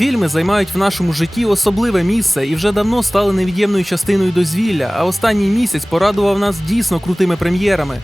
Фільми займають в нашому житті особливе місце і вже давно стали невід'ємною частиною дозвілля, а останній місяць порадував нас дійсно крутими прем'єрами.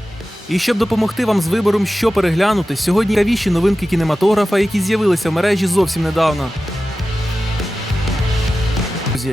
І щоб допомогти вам з вибором, що переглянути, сьогодні цікавіші новинки кінематографа, які з'явилися в мережі зовсім недавно.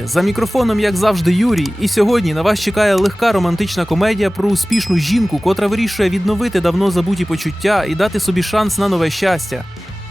За мікрофоном, як завжди, Юрій, і сьогодні на вас чекає легка романтична комедія про успішну жінку, котра вирішує відновити давно забуті почуття і дати собі шанс на нове щастя.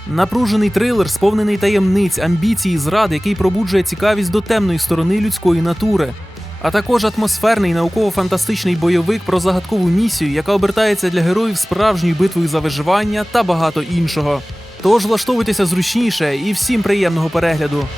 Напружений трилер, сповнений таємниць, амбіцій і зрад, який пробуджує цікавість до темної сторони людської натури. А також атмосферний науково-фантастичний бойовик про загадкову місію, яка обертається для героїв справжньою битвою за виживання та багато іншого. Тож влаштовуйтеся зручніше і всім приємного перегляду.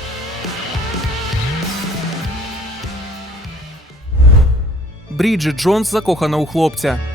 Бріджит Джонс закохана у хлопця.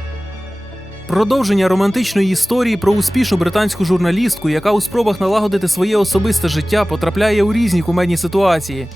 Продовження романтичної історії про успішну британську журналістку, яка у спробах налагодити своє особисте життя потрапляє у різні кумедні ситуації.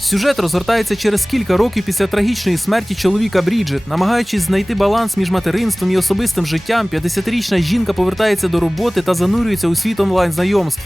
Сюжет розгортається через кілька років після трагічної смерті чоловіка Бріджит. Намагаючись знайти баланс між материнством і особистим життям, 50-річна жінка повертається до роботи та занурюється у світ онлайн знайомств.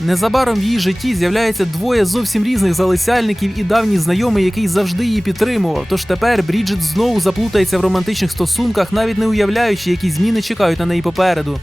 Незабаром в її житті з'являється двоє зовсім різних залицяльників і давній знайомий, який завжди її підтримував. Тож тепер Бріджит знову заплутається в романтичних стосунках, навіть не уявляючи, які зміни чекають на неї попереду.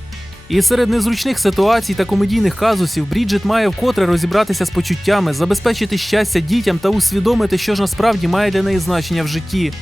І серед незручних ситуацій та комедійних казусів Бріджит має вкотре розібратися з почуттями, забезпечити щастя дітям та усвідомити, що ж насправді має для неї значення в житті.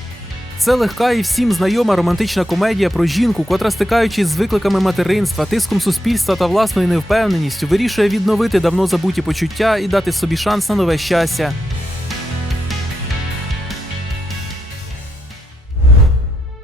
Це легка і всім знайома романтична комедія про жінку, котра, стикаючись з викликами материнства, тиском суспільства та власною невпевненістю, вирішує відновити давно забуті почуття і дати собі шанс на нове щастя.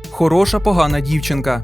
Хороша погана дівчинка.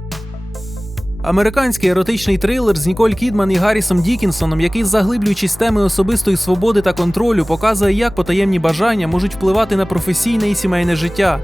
Американський еротичний трилер з Ніколь Кідман і Гаррісом Дікінсоном, який, заглиблюючись теми особистої свободи та контролю, показує, як потаємні бажання можуть впливати на професійне і сімейне життя.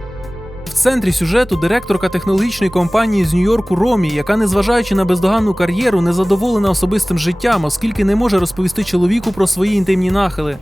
Центрі сюжету директорка технологічної компанії з Нью-Йорку Ромі, яка, незважаючи на бездоганну кар'єру, не задоволена особистим життям, оскільки не може розповісти чоловіку про свої інтимні нахили.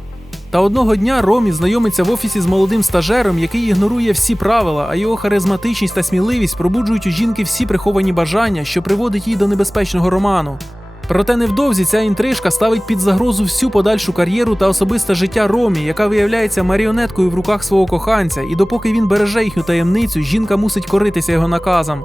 Та одного дня Ромі знайомиться в офісі з молодим стажером, який ігнорує всі правила, а його харизматичність та сміливість пробуджують у жінки всі приховані бажання, що приводить її до небезпечного роману. Проте невдовзі ця інтрижка ставить під загрозу всю подальшу кар'єру та особисте життя Ромі, яка виявляється маріонеткою в руках свого коханця, і допоки він береже їхню таємницю, жінка мусить коритися його наказам.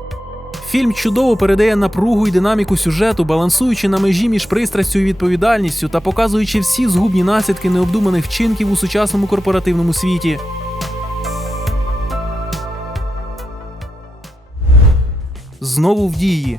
Фільм чудово передає напругу і динаміку сюжету, балансуючи на межі між пристрастю і відповідальністю та показуючи всі згубні наслідки необдуманих вчинків у сучасному корпоративному світі. Знову в дії.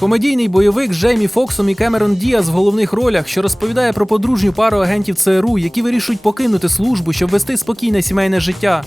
Комедійний бойовик Джеймі Фоксом і Кемерон Діас в головних ролях, що розповідає про подружню пару агентів ЦРУ, які вирішують покинути службу, щоб вести спокійне сімейне життя.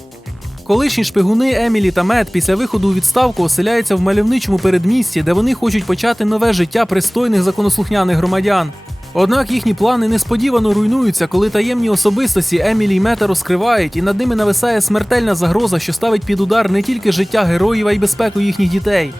Колишні шпигуни Емілі та Мед після виходу у відставку оселяються в мальовничому передмісті, де вони хочуть почати нове життя пристойних законослухняних громадян. Однак їхні плани несподівано руйнуються, коли таємні особистості Емілі й Мета розкривають, і над ними нависає смертельна загроза, що ставить під удар не тільки життя героїв, а й безпеку їхніх дітей.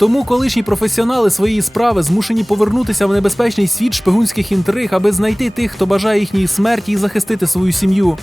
Тому колишні професіонали своєї справи змушені повернутися в небезпечний світ шпигунських інтриг, аби знайти тих, хто бажає їхньої смерті і захистити свою сім'ю.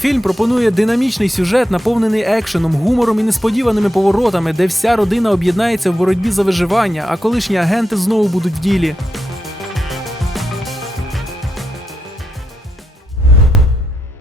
Фільм пропонує динамічний сюжет, наповнений екшеном, гумором і несподіваними поворотами, де вся родина об'єднається в боротьбі за виживання, а колишні агенти знову будуть в ділі.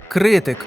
Критик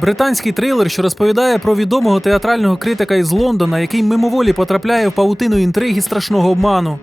Британський трилер, що розповідає про відомого театрального критика із Лондона, який мимоволі потрапляє в паутину інтриги страшного обману.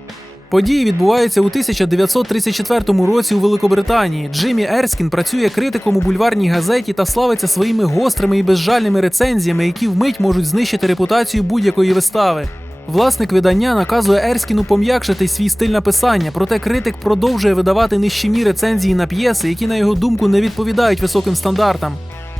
Події відбуваються у 1934 році у Великобританії. Джиммі Ерскін працює критиком у бульварній газеті та славиться своїми гострими і безжальними рецензіями, які вмить можуть знищити репутацію будь-якої вистави. Власник видання наказує Ерскіну пом'якшити свій стиль написання, проте критик продовжує видавати нищівні рецензії на п'єси, які, на його думку, не відповідають високим стандартам.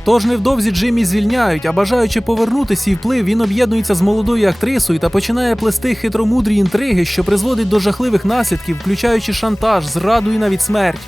Тож невдовзі Джиммі звільняють, а бажаючи повернути свій вплив, він об'єднується з молодою актрисою та починає плести хитромудрі інтриги, що призводить до жахливих наслідків, включаючи шантаж, зраду і навіть смерть.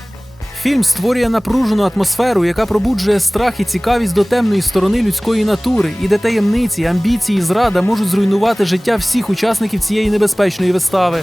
Фільм створює напружену атмосферу, яка пробуджує страх і цікавість до темної сторони людської натури, і де таємниці, амбіції і зрада можуть зруйнувати життя всіх учасників цієї небезпечної вистави.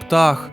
Птах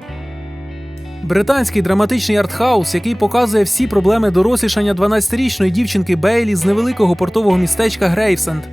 Британський драматичний артхаус, який показує всі проблеми дорослішання 12-річної дівчинки Бейлі з невеликого портового містечка Грейвсенд.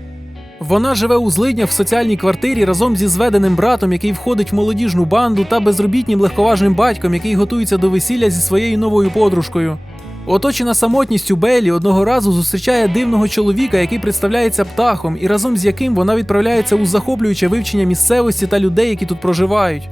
Вона живе у злиднях в соціальній квартирі разом зі зведеним братом, який входить в молодіжну банду, та безробітнім легковажним батьком, який готується до весілля зі своєю новою подружкою. Оточена самотністю Беллі одного разу зустрічає дивного чоловіка, який представляється птахом, і разом з яким вона відправляється у захоплююче вивчення місцевості та людей, які тут проживають.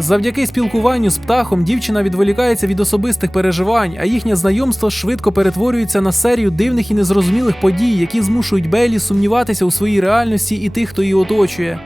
Завдяки спілкуванню з птахом дівчина відволікається від особистих переживань, а їхнє знайомство швидко перетворюється на серію дивних і незрозумілих подій, які змушують Бейлі сумніватися у своїй реальності і тих, хто її оточує.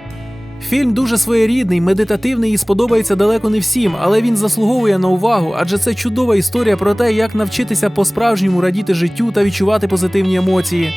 Фільм дуже своєрідний, медитативний і сподобається далеко не всім, але він заслуговує на увагу, адже це чудова історія про те, як навчитися по-справжньому радіти життю та відчувати позитивні емоції.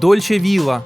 Дольче Віла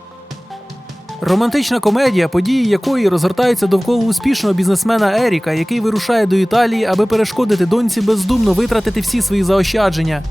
Романтична комедія, події якої розгортаються довкола успішного бізнесмена Еріка, який вирушає до Італії, аби перешкодити доньці бездумно витратити всі свої заощадження.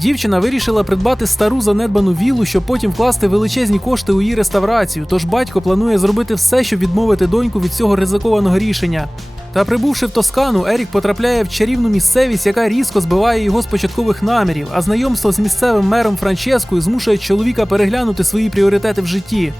Дівчина вирішила придбати стару занедбану віллу, щоб потім вкласти величезні кошти у її реставрацію. Тож батько планує зробити все, щоб відмовити доньку від цього ризикованого рішення. Та прибувши в Тоскану, Ерік потрапляє в чарівну місцевість, яка різко збиває його з початкових намірів, а знайомство з місцевим мером Франческою змушує чоловіка переглянути свої пріоритети в житті.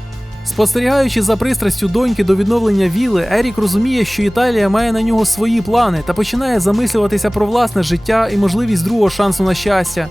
Спостерігаючи за пристрастю доньки до відновлення віли, Ерік розуміє, що Італія має на нього свої плани та починає замислюватися про власне життя і можливість другого шансу на щастя.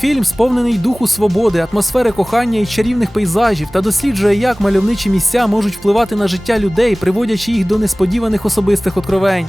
Фільм сповнений духу свободи, атмосфери кохання і чарівних пейзажів та досліджує, як мальовничі місця можуть впливати на життя людей, приводячи їх до несподіваних особистих откровень.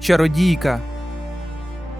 Чародійка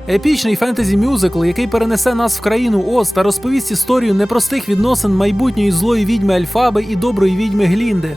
Епічний фентезі мюзикл, який перенесе нас в країну Оз та розповість історію непростих відносин майбутньої злої відьми Ельфаби і доброї відьми Глінди.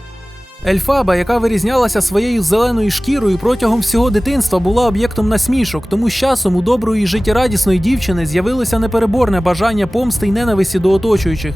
Ельфаба, яка вирізнялася своєю зеленою шкірою протягом всього дитинства, була об'єктом насмішок, тому з часом у доброї життєрадісної дівчини з'явилося непереборне бажання помсти й ненависті до оточуючих.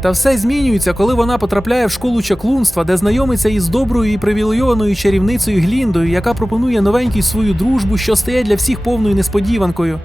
Та все змінюється, коли вона потрапляє в школу чаклунства, де знайомиться із доброю і привілейованою чарівницею Гліндою, яка пропонує новенькій свою дружбу, що стає для всіх повною несподіванкою.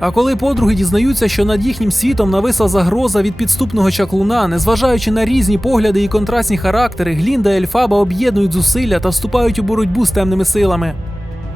А коли подруги дізнаються, що над їхнім світом нависла загроза від підступного чаклуна, незважаючи на різні погляди і контрастні характери, Глінда і Ельфаба об'єднують зусилля та вступають у боротьбу з темними силами.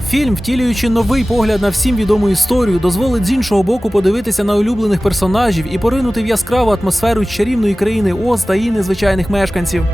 Фільм, втілюючи новий погляд на всім відому історію, дозволить з іншого боку подивитися на улюблених персонажів і поринути в яскраву атмосферу чарівної країни Оз та її незвичайних мешканців.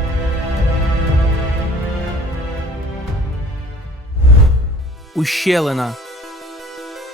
Ущелина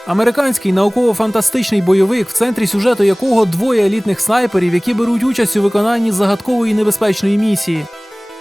Американський науково-фантастичний бойовик, в центрі сюжету якого двоє елітних снайперів, які беруть участь у виконанні загадкової небезпечної місії.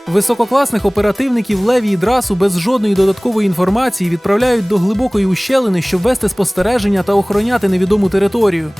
Висококласних оперативників Леві і Драсу без жодної додаткової інформації відправляють до глибокої ущелини, щоб вести спостереження та охороняти невідому територію.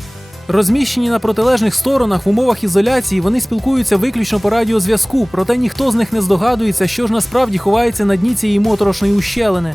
Розміщені на протилежних сторонах в умовах ізоляції, вони спілкуються виключно по радіозв'язку, проте ніхто з них не здогадується, що ж насправді ховається на дні цієї моторошної ущелини.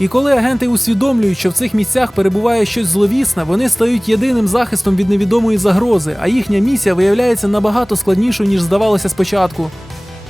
І коли агенти усвідомлюють, що в цих місцях перебуває щось зловісне, вони стають єдиним захистом від невідомої загрози, а їхня місія виявляється набагато складнішою, ніж здавалося спочатку.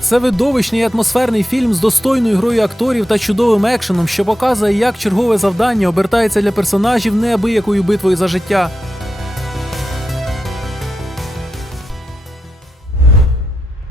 Це видовищний і атмосферний фільм з достойною грою акторів та чудовим екшеном, що показує, як чергове завдання обертається для персонажів неабиякою битвою за життя.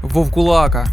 Вовкулака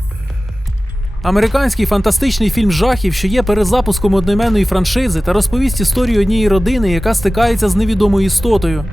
Американський фантастичний фільм жахів, що є перезапуском одноіменної франшизи та розповість історію однієї родини, яка стикається з невідомою істотою.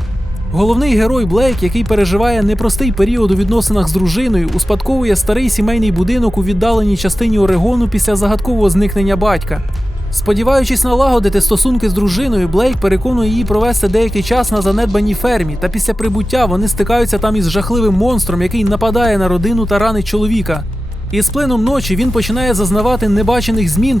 Головний герой Блейк, який переживає непростий період у відносинах з дружиною, успадковує старий сімейний будинок у віддаленій частині Орегону після загадкового зникнення батька. Сподіваючись налагодити стосунки з дружиною, Блейк переконує її провести деякий час на занедбаній фермі, та після прибуття вони стикаються там із жахливим монстром, який нападає на родину та ранить чоловіка. І з плином ночі він починає зазнавати небачених змін,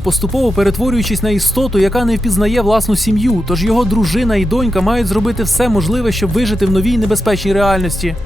поступово перетворюючись на істоту, яка не впізнає власну сім'ю. Тож його дружина і донька мають зробити все можливе, щоб вижити в новій небезпечній реальності.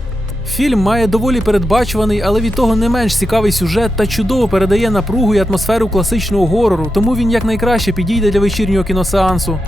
Фільм має доволі передбачуваний, але від того не менш цікавий сюжет та чудово передає напругу і атмосферу класичного горору, тому він якнайкраще підійде для вечірнього кіносеансу.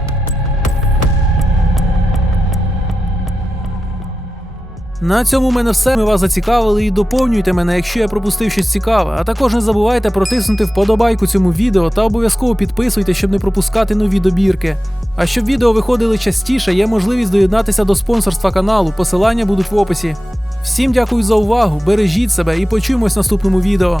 На цьому в мене все. Ми вас зацікавили і доповнюйте мене, якщо я пропустив щось цікаве. А також не забувайте протиснути вподобайку цьому відео та обов'язково підписуйтесь, щоб не пропускати нові добірки. А щоб відео виходили частіше, є можливість доєднатися до спонсорства каналу. Посилання будуть в описі. Всім дякую за увагу, бережіть себе і почуємось в наступному відео.